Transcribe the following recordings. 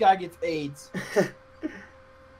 guy gets AIDS.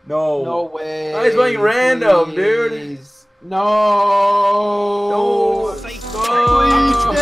no. No way. Oh, he's playing random, dude. Please. No. No. Please. I'll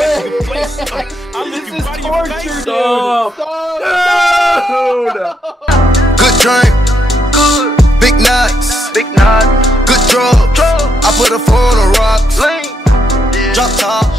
this is you right in your torture, dude. Stop. Stop. Dude. Good drink, good. Big nuts, big nuts. Good drugs. I put a four on the rocks. Drop top,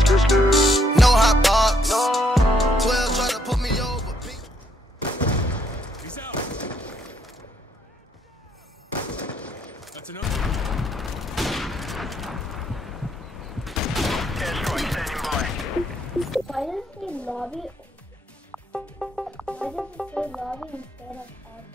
lobby? Why does it say lobby instead of app?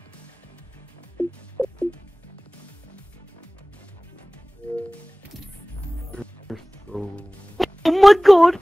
Oh my god!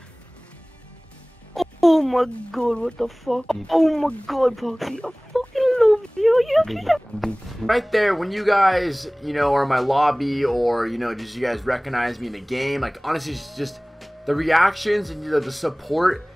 Oh my god, what the fuck? Oh my god, Pawksy, I fucking love you. You Right there, when you guys, you know, are in my lobby or, you know, just you guys recognize me in the game, like, honestly, it's just the reactions and you know, the support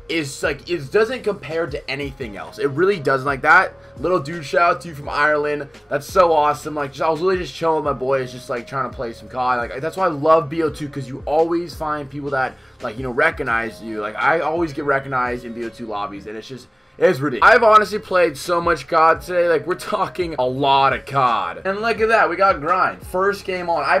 is like, it doesn't compare to anything else. It really doesn't. Like, that little dude shout out to you from Ireland. That's so awesome. Like, just, I was really just chilling with my boys, just like trying to play some COD. Like, that's why I love BO2 because you always find people that, like, you know, recognize you. Like, I always get recognized in BO2 lobbies, and it's just. It's ridiculous. I've honestly played so much COD today. Like, we're talking a lot of COD. And look at that. We got Grind. First game on. I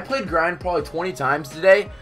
played Grind probably 20 times today.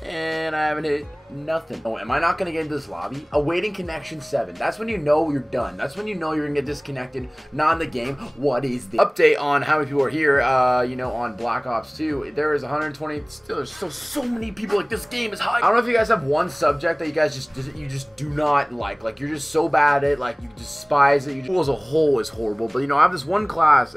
And I haven't hit nothing. Oh, am I not to get into this lobby? Awaiting connection 7. That's when you know you're done. That's when you know you're to get disconnected. Not in the game. What is the update on how many people are here? Uh, you know, on Black Ops 2. There is 120. Still, there's so, so many people. Like, this game is high. I don't know if you guys have one subject that you guys just, you just do not like. Like, you're just so bad at it. Like, you despise it. You school as a whole is horrible. But, you know, I have this one class.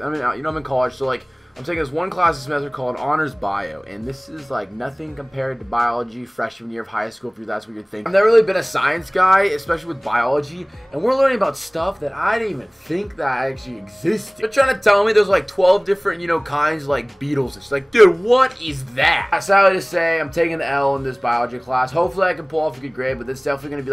I mean, you know, I'm in college. So, like, I'm taking this one class this semester called Honors Bio, and this is like nothing compared to biology freshman year of high school, if that's what you're thinking. I've never really been a science guy, especially with biology, and we're learning about stuff that I didn't even think that actually existed. They're trying to tell me there's like 12 different, you know, kinds like beetles. It's like, dude, what is that? I sadly to say, I'm taking the L in this biology class. Hopefully I can pull off a good grade, but this is definitely going to be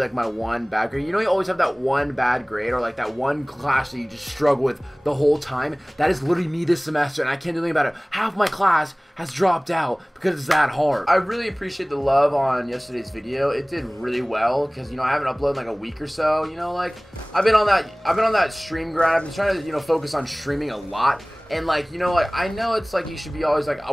like my one bad grade. You know, you always have that one bad grade or like that one class that you just struggle with the whole time. That is literally me this semester, and I can't do anything about it. Half my class has dropped out because it's that hard. I really appreciate the love on yesterday's video. It did really well because you know I haven't uploaded like a week or so. You know, like I've been on that I've been on that stream grind. I've been trying to you know focus on streaming a lot. And like you know, like I know it's like you should be always like I,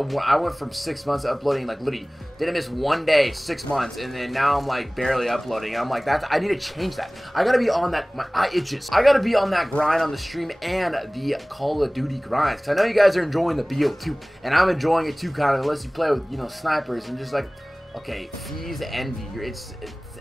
I went from six months uploading like literally didn't miss one day, six months, and then now I'm like barely uploading. I'm like that's I need to change that. I gotta be on that. My eye itches. I gotta be on that grind on the stream and the Call of Duty grinds. Cause I know you guys are enjoying the BO2, and I'm enjoying it too. Kind of unless you play with you know snipers and just like okay, Fees Envy. It's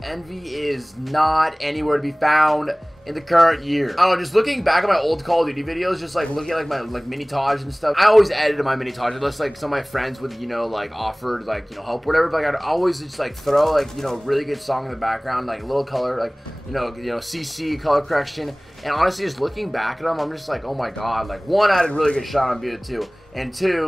Envy is not anywhere to be found in the current year. I don't know, just looking back at my old Call of Duty videos, just like looking at like my like montage and stuff. I always edited my montage unless like some of my friends would, you know, like offered like, you know, help whatever. But like I'd always just like throw like, you know, really good song in the background, like little color, like, you know, you know, CC color correction. And honestly, just looking back at them, I'm just like, oh my god, like one, I had a really good shot on Buda 2. And two,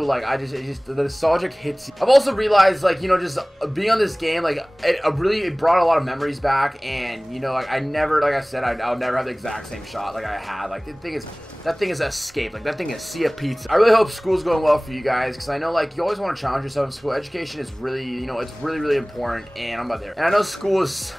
like I just, just the nostalgic hits. I've also realized, like you know, just being on this game, like it, it really it brought a lot of memories back. And you know, like I never, like I said, I, I'll never have the exact same shot like I had. Like the thing is, that thing is escape. Like that thing is see a pizza. I really hope school's going well for you guys because I know like you always want to challenge yourself in school. Education is really, you know, it's really really important. And I'm about there. And I know school is.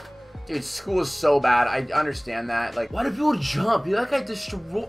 Dude, school is so bad. I understand that. Like, why do people jump? You like I destroy.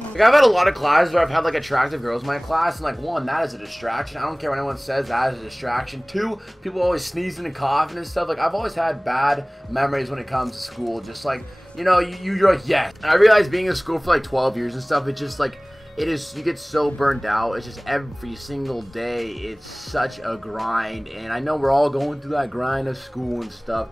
Like I've had a lot of classes where I've had like attractive girls in my class, and like one, that is a distraction. I don't care what anyone says, that is a distraction. Two, people always sneezing and coughing and stuff. Like I've always had bad memories when it comes to school. Just like you know, you you're like yes. And I realized being in school for like 12 years and stuff, it just like it is you get so burned out it's just every single day it's such a grind and i know we're all going through that grind of school and stuff.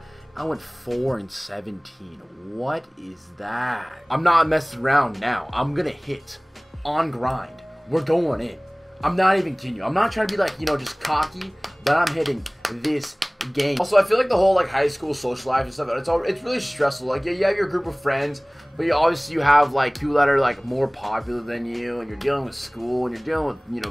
I went 4 and 17 what is that? I'm not messing around now. I'm gonna hit on grind. We're going in. I'm not even kidding you. I'm not trying to be like you know just cocky but i'm hitting this game. Also i feel like the whole like high school social life and stuff it's all it's really stressful. Like yeah you have your group of friends but you obviously you have like people that are like more popular than you and you're dealing with school and you're dealing with you know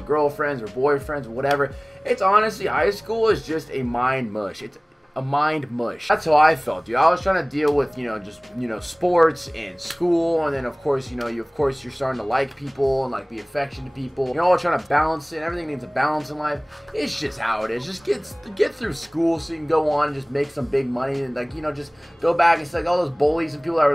girlfriends or boyfriends or whatever. It's honestly high school is just a mind mush. It's a mind mush. That's how I felt, dude. I was trying to deal with, you know, just, you know, sports and school. And then, of course, you know, you, of course, you're starting to like people and, like, be affectionate to people. You're all trying to balance it. Everything needs a balance in life. It's just how it is. Just get, get through school so you can go on and just make some big money. And, like, you know, just go back and say, like, all those bullies and people that were,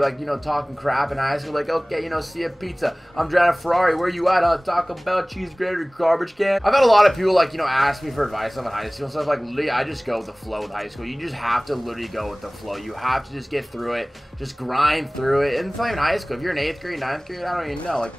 like, you know, talking crap in high school. Like, okay, you know, see a pizza. I'm driving a Ferrari. Where you at? Uh, Taco Bell, cheese grater, garbage can. I've had a lot of people, like, you know, ask me for advice on high school and stuff. Like, I just go with the flow with high school. You just have to literally go with the flow. You have to just get through it, just grind through it. And it's not even high school. If you're in eighth grade, ninth grade, I don't even know. Like,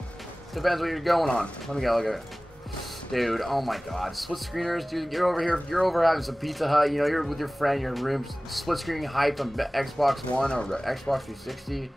depends what you're going on. Let me go look at it. Dude, oh my god. Split screeners, dude. You're over here. You're over having some Pizza Hut. You know, you're with your friend. You're in room. Split screen hype on Xbox One or Xbox 360.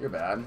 You're bad.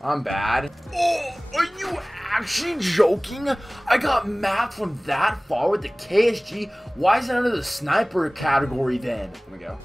I'm bad. Oh, are you actually joking? I got mapped from that far with the KSG. Why is it under the sniper category then? Let me go.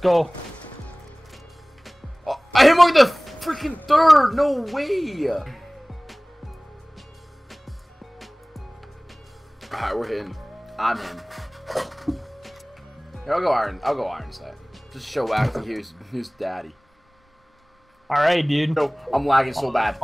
Go. Oh, I hit him like the freaking third. No way. Alright, we're hitting. I'm in. Here, I'll go iron. I'll go iron sight. Just show Wacky who's who's daddy. All right, dude. No, I'm lagging so bad.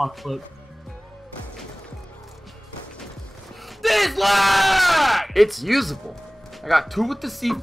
This lag! It's usable. I got two with the C4.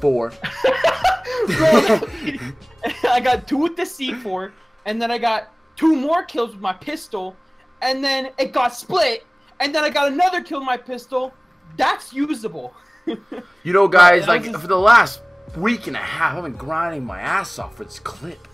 Bro, I got two with the C4, and then I got two more kills with my pistol, and then it got split, and then I got another kill with my pistol. That's usable. You know, guys, like just- for the last week and a half, I've been grinding my ass off for this clip.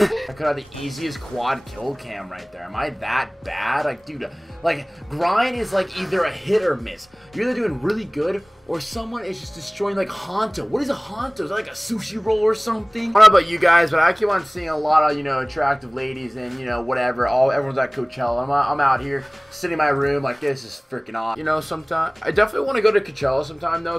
I could have the easiest quad kill cam right there. Am I that bad? Like, dude, like grind is like either a hit or miss. You're either doing really good or someone is just destroying like Honto. What is a Honto? Is that like a sushi roll or something? I don't know about you guys, but I keep on seeing a lot of you know attractive ladies and you know whatever. All everyone's at Coachella. I'm, I'm out here sitting in my room like this is freaking awesome. You know, sometime I definitely want to go to Coachella sometime though,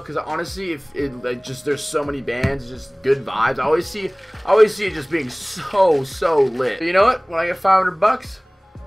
because honestly, if it like just there's so many bands, just good vibes. I always see, I always see it just being so so lit. You know what? When I get 500 bucks.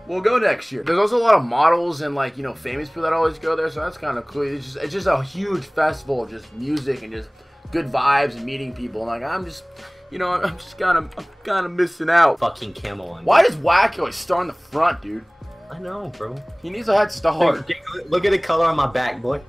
We'll go next year. There's also a lot of models and like you know famous people that always go there, so that's kind of cool. It's just it's just a huge festival of just music and just good vibes and meeting people. And like I'm just, you know, I'm just kind of I'm kind of missing out. fucking camel. on. Why does Wack always start in the front, dude? I know, bro. He needs a head start. Look, look at the color on my back, boy.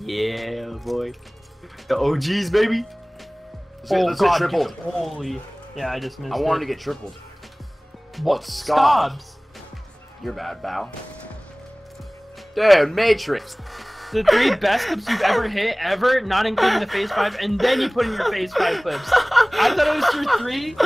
Yeah, boy. The OGs, baby. Let's get, Oh let's get oh, god, tripled. holy. Yeah, I just missed it. I wanted it. to get tripled. What? Scobs. Scobs. You're bad, Bow. Dude, Matrix. The three best clips you've ever hit, ever, not including the phase five, and then you put in your phase five clips. I thought it was your three.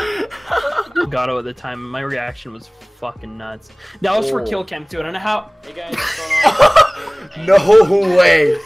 Gato at the time, my reaction was fucking nuts. That was for Oh. kill cam too. I don't know how. Hey guys, what's going on? No way.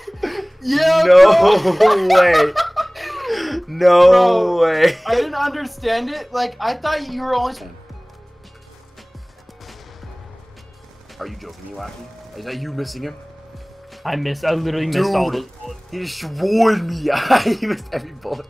Yeah, No way. No Bro. way. I didn't understand it. Like I thought you were only. Are you joking me, Wacky? Is that you missing him? I missed. I literally missed all Dude. those bullets. He destroyed me. I missed every bullet.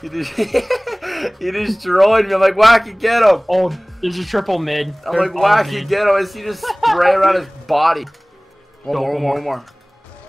he, just, he destroyed me. I'm like, Wacky, get him. Oh, there's a triple mid. I'm They're like, Wacky, mid. get him. I see just spray around his body. One Go, more, one one more, one more.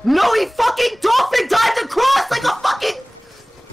No, he fucking dolphin dives across like a fucking.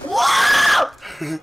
Wow!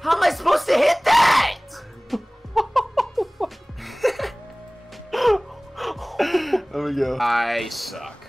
How am I supposed to hit that? There we go. I suck.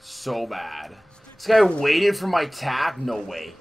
So bad. This guy waited for my tag? No way.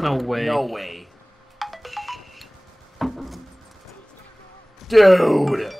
No way. No way. Dude!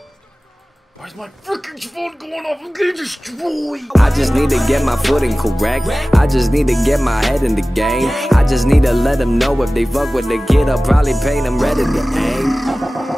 Why's my freaking phone going off? I'm getting destroyed! I just need to get my footing correct. I just need to get my head in the game. I just need to let them know if they fuck with the kid, I'll probably paint them red in the aim.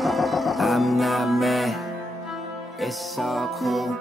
It's all cool.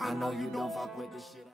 I know you don't fuck with this shit.